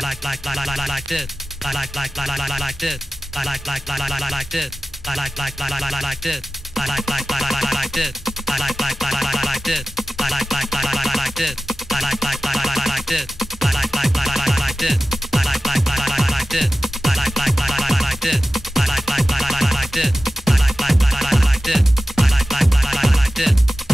like like like like like like this. Like like like like like like this. Like like like like like like this. Like like like like like like this. Like like like like like like this. Like like like like like like this. Like like like like like like this. Like like like like like like this.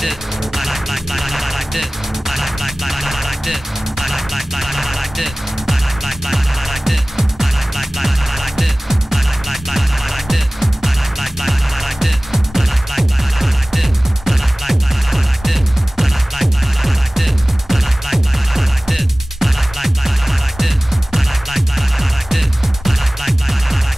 did.